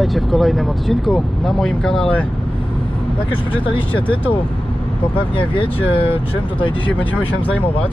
Witajcie w kolejnym odcinku na moim kanale. Jak już przeczytaliście tytuł, to pewnie wiecie, czym tutaj dzisiaj będziemy się zajmować.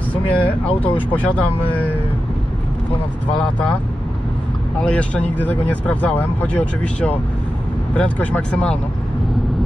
W sumie auto już posiadam y, ponad 2 lata, ale jeszcze nigdy tego nie sprawdzałem. Chodzi oczywiście o prędkość maksymalną.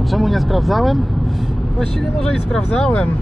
Czemu nie sprawdzałem? Właściwie może i sprawdzałem,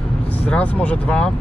raz, może dwa,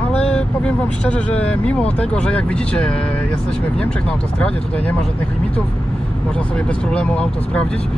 ale powiem Wam szczerze, że mimo tego, że jak widzicie jesteśmy w Niemczech na autostradzie, tutaj nie ma żadnych limitów, można sobie bez problemu auto sprawdzić,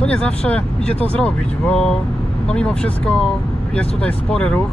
to nie zawsze idzie to zrobić, bo no mimo wszystko jest tutaj spory ruch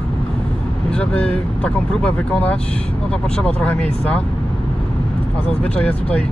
i żeby taką próbę wykonać, no to potrzeba trochę miejsca, a zazwyczaj jest tutaj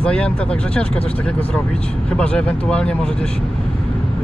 zajęte, także ciężko coś takiego zrobić, chyba że ewentualnie może gdzieś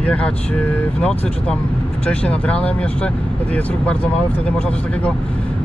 jechać y, w nocy, czy tam wcześniej nad ranem jeszcze, wtedy jest ruch bardzo mały, wtedy można coś takiego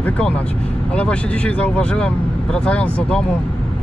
wykonać. Ale właśnie dzisiaj zauważyłem, wracając do domu,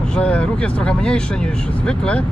że ruch jest trochę mniejszy niż zwykle,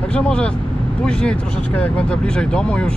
także może później, troszeczkę jak będę bliżej domu, już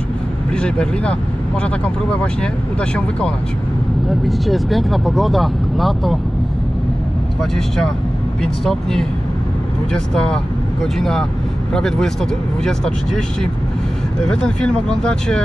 bliżej Berlina, może taką próbę właśnie uda się wykonać. Jak widzicie jest piękna pogoda, lato, 25 stopni, 20 godzina, prawie 20 20.30. Wy ten film oglądacie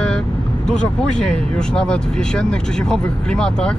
dużo później, już nawet w jesiennych czy zimowych klimatach.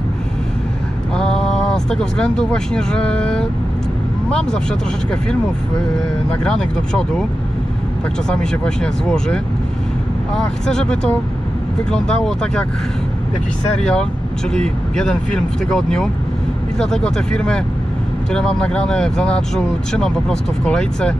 A z tego względu właśnie, że mam zawsze troszeczkę filmów yy, nagranych do przodu. Tak czasami się właśnie złoży. A chcę, żeby to wyglądało tak jak jakiś serial, czyli jeden film w tygodniu. I dlatego te filmy, które mam nagrane w zanadrzu, trzymam po prostu w kolejce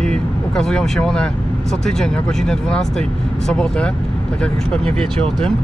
i ukazują się one co tydzień o godzinie 12 w sobotę, tak jak już pewnie wiecie o tym.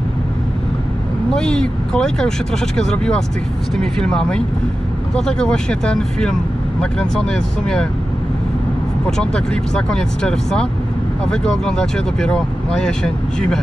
No i kolejka już się troszeczkę zrobiła z, tych, z tymi filmami, dlatego właśnie ten film nakręcony jest w sumie w początek lipca, koniec czerwca, a Wy go oglądacie dopiero na jesień, zimę.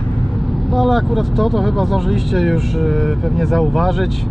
No ale akurat to, to chyba zdążyliście już yy, pewnie zauważyć,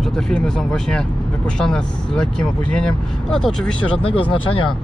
że te filmy są właśnie wypuszczane z lekkim opóźnieniem, ale to oczywiście żadnego znaczenia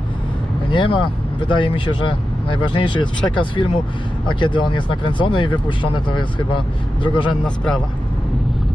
nie ma. Wydaje mi się, że najważniejszy jest przekaz filmu, a kiedy on jest nakręcony i wypuszczony, to jest chyba drugorzędna sprawa.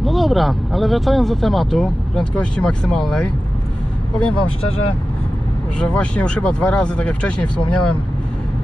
No dobra, ale wracając do tematu prędkości maksymalnej, powiem Wam szczerze, że właśnie już chyba dwa razy, tak jak wcześniej wspomniałem,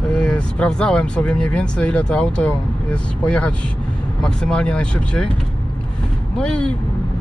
yy, sprawdzałem sobie mniej więcej ile to auto jest pojechać maksymalnie najszybciej. No i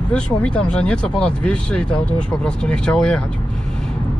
wyszło mi tam, że nieco ponad 200 i to auto już po prostu nie chciało jechać.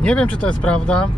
Nie wiem, czy to jest prawda.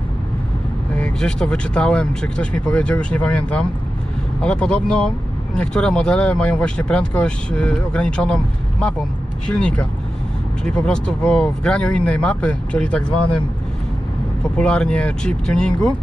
Yy, Gdzieś to wyczytałem, czy ktoś mi powiedział, już nie pamiętam. Ale podobno niektóre modele mają właśnie prędkość yy, ograniczoną mapą silnika. Czyli po prostu po wgraniu innej mapy, czyli tak zwanym popularnie chip tuningu,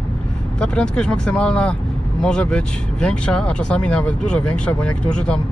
ta prędkość maksymalna może być większa, a czasami nawet dużo większa, bo niektórzy tam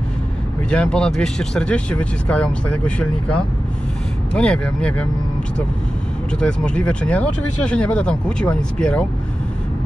widziałem ponad 240 wyciskają z takiego silnika. No nie wiem, nie wiem, czy to, czy to jest możliwe, czy nie. No oczywiście ja się nie będę tam kłócił ani spierał,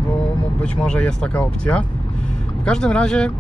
bo być może jest taka opcja. W każdym razie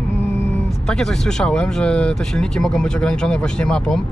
mm, takie coś słyszałem, że te silniki mogą być ograniczone właśnie mapą.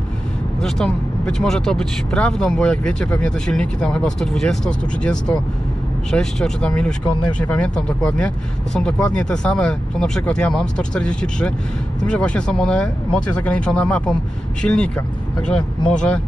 Zresztą być może to być prawdą, bo jak wiecie, pewnie te silniki tam chyba 120, 136 czy tam iluś konne, już nie pamiętam dokładnie, to są dokładnie te same, co na przykład ja mam, 143, z tym, że właśnie są one, moc jest ograniczona mapą silnika. Także może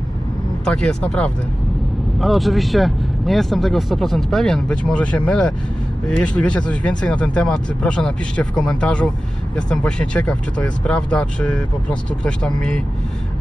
tak jest naprawdę. Ale oczywiście nie jestem tego 100% pewien, być może się mylę. Jeśli wiecie coś więcej na ten temat, proszę napiszcie w komentarzu. Jestem właśnie ciekaw, czy to jest prawda, czy po prostu ktoś tam mi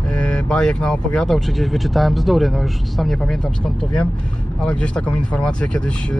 e, bajek naopowiadał, czy gdzieś wyczytałem bzdury. No już sam nie pamiętam skąd to wiem, ale gdzieś taką informację kiedyś e,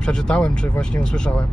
przeczytałem, czy właśnie usłyszałem.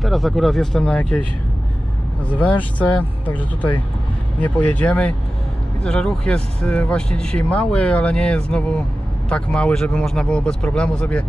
Teraz akurat jestem na jakiejś zwężce, także tutaj nie pojedziemy. Widzę, że ruch jest e, właśnie dzisiaj mały, ale nie jest znowu tak mały, żeby można było bez problemu sobie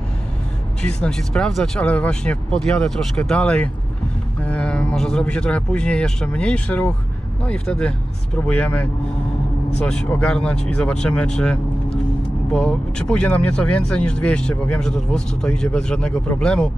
cisnąć i sprawdzać, ale właśnie podjadę troszkę dalej. E, może zrobi się trochę później jeszcze mniejszy ruch, no i wtedy spróbujemy coś ogarnąć i zobaczymy, czy, bo, czy pójdzie nam nieco więcej niż 200, bo wiem, że do 200 to idzie bez żadnego problemu.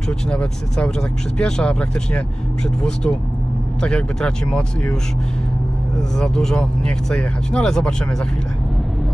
Czuć nawet cały czas jak przyspiesza, a praktycznie przy 200 tak jakby traci moc i już za dużo nie chce jechać. No ale zobaczymy za chwilę.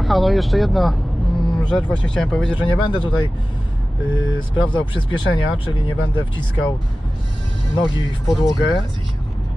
Aha, no jeszcze jedna mm, rzecz właśnie chciałem powiedzieć, że nie będę tutaj yy, sprawdzał przyspieszenia, czyli nie będę wciskał nogi w podłogę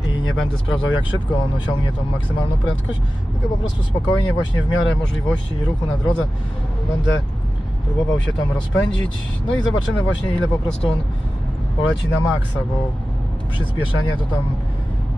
i nie będę sprawdzał jak szybko on osiągnie tą maksymalną prędkość, tylko po prostu spokojnie właśnie w miarę możliwości i ruchu na drodze będę próbował się tam rozpędzić. No i zobaczymy właśnie ile po prostu on poleci na maksa, bo przyspieszenie to tam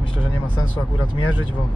myślę, że nie ma sensu akurat mierzyć, bo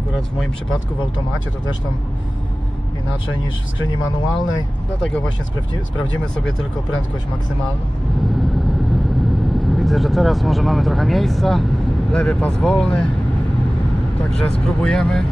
akurat w moim przypadku w automacie to też tam inaczej niż w skrzyni manualnej. Dlatego właśnie sprawdzi- sprawdzimy sobie tylko prędkość maksymalną. Widzę, że teraz może mamy trochę miejsca. Lewy pas wolny. Także spróbujemy.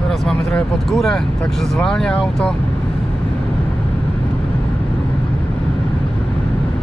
Teraz mamy pod górę, także zwalnia auto.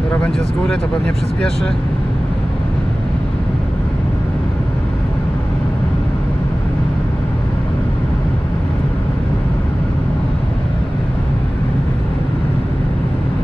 Teraz będzie z góry, to pewnie przyspieszy.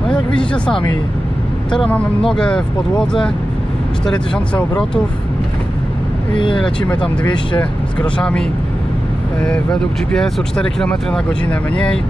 No jak widzicie sami, teraz mamy nogę w podłodze, 4000 obrotów i lecimy tam 200 z groszami. E, według GPS-u 4 km na godzinę mniej.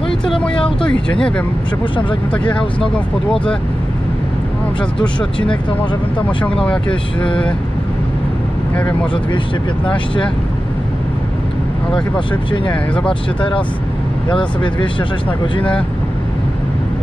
No i tyle moje auto idzie. Nie wiem, przypuszczam, że jakbym tak jechał z nogą w podłodze no, przez dłuższy odcinek, to może bym tam osiągnął jakieś, e, nie wiem, może 215, ale chyba szybciej nie. Zobaczcie teraz, jadę sobie 206 na godzinę,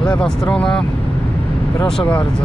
lewa strona, proszę bardzo.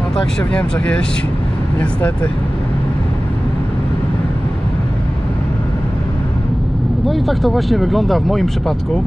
No tak się w Niemczech jeździ, niestety. No i tak to właśnie wygląda w moim przypadku.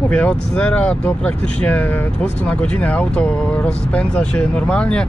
Mówię, od 0 do praktycznie 200 na godzinę auto rozpędza się normalnie,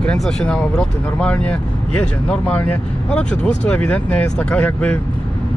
wkręca się na obroty normalnie, jedzie normalnie, ale przy 200 ewidentnie jest taka jakby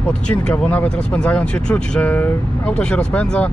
odcinka, bo nawet rozpędzając się czuć, że auto się rozpędza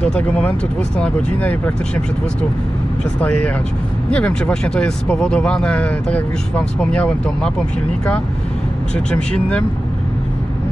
do tego momentu 200 na godzinę i praktycznie przy 200 przestaje jechać. Nie wiem, czy właśnie to jest spowodowane, tak jak już Wam wspomniałem, tą mapą silnika, czy czymś innym.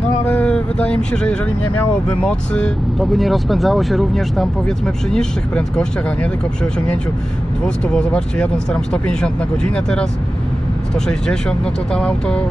No ale wydaje mi się, że jeżeli nie miałoby mocy, to by nie rozpędzało się również tam powiedzmy przy niższych prędkościach, a nie tylko przy osiągnięciu 200, bo zobaczcie, jadąc tam 150 na godzinę teraz, 160, no to tam auto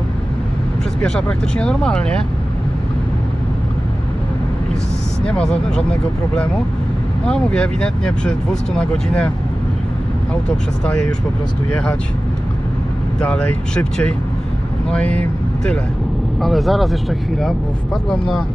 przyspiesza praktycznie normalnie i nie ma żadnego problemu. No mówię, ewidentnie przy 200 na godzinę auto przestaje już po prostu jechać dalej, szybciej. No i tyle. Ale zaraz jeszcze chwila, bo wpadłem na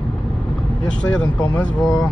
jeszcze jeden pomysł, bo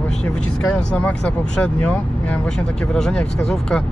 właśnie wyciskając na maksa poprzednio, miałem właśnie takie wrażenie jak wskazówka,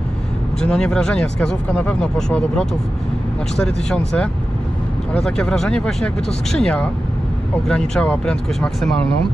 czy no nie wrażenie, wskazówka na pewno poszła od obrotów na 4000, ale takie wrażenie właśnie jakby to skrzynia ograniczała prędkość maksymalną.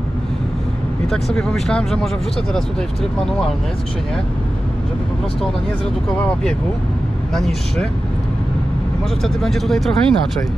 I tak sobie pomyślałem, że może wrzucę teraz tutaj w tryb manualny skrzynię, żeby po prostu ona nie zredukowała biegu na niższy. I może wtedy będzie tutaj trochę inaczej.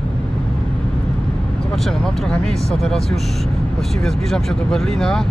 Zobaczymy, mam trochę miejsca, teraz już właściwie zbliżam się do Berlina,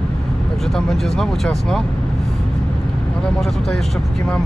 także tam będzie znowu ciasno. Ale może tutaj jeszcze póki mam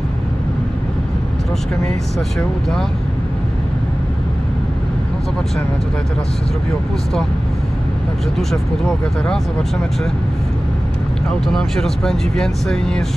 troszkę miejsca się uda. No zobaczymy, tutaj teraz się zrobiło pusto, także duszę w podłogę teraz. Zobaczymy czy auto nam się rozpędzi więcej niż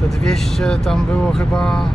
te 200 tam było chyba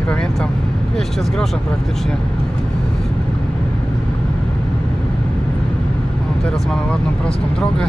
nie pamiętam 200 z groszem praktycznie no, teraz mamy ładną prostą drogę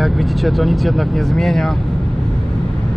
jak widzicie to nic jednak nie zmienia.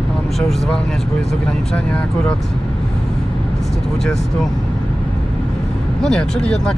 No, muszę już zwalniać, bo jest ograniczenie akurat 120. No nie, czyli jednak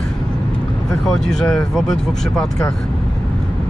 wychodzi, że w obydwu przypadkach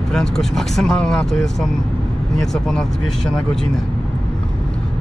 prędkość maksymalna to jest tam nieco ponad 200 na godzinę.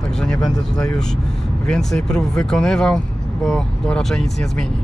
Także nie będę tutaj już więcej prób wykonywał, bo to raczej nic nie zmieni.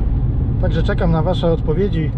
Także czekam na Wasze odpowiedzi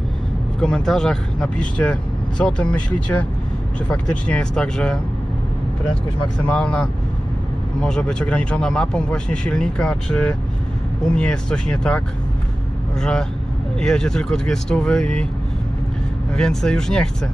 w komentarzach. Napiszcie, co o tym myślicie. Czy faktycznie jest tak, że prędkość maksymalna może być ograniczona mapą właśnie silnika, czy u mnie jest coś nie tak, że jedzie tylko dwie stówy i więcej już nie chcę.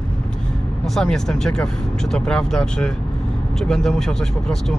No sam jestem ciekaw, czy to prawda, czy, czy będę musiał coś po prostu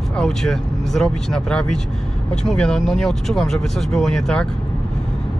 w aucie zrobić, naprawić. Choć mówię, no, no nie odczuwam, żeby coś było nie tak.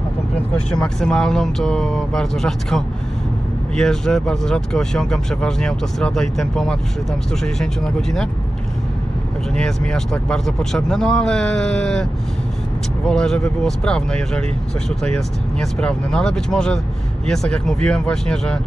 A tą prędkością maksymalną to bardzo rzadko jeżdżę, bardzo rzadko osiągam przeważnie autostrada i tempomat przy tam 160 na godzinę. Także nie jest mi aż tak bardzo potrzebne, no ale wolę, żeby było sprawne, jeżeli coś tutaj jest niesprawne. No ale być może jest tak jak mówiłem właśnie, że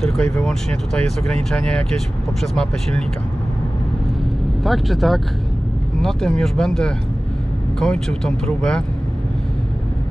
tylko i wyłącznie tutaj jest ograniczenie jakieś poprzez mapę silnika. Tak czy tak, na tym już będę kończył tą próbę.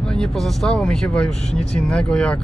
No i nie pozostało mi chyba już nic innego jak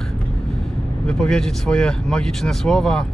wypowiedzieć swoje magiczne słowa,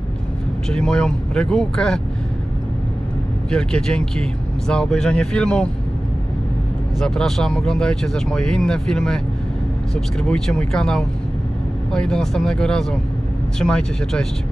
czyli moją regułkę. Wielkie dzięki za obejrzenie filmu. Zapraszam, oglądajcie też moje inne filmy. Subskrybujcie mój kanał. No i do następnego razu. Trzymajcie się, cześć.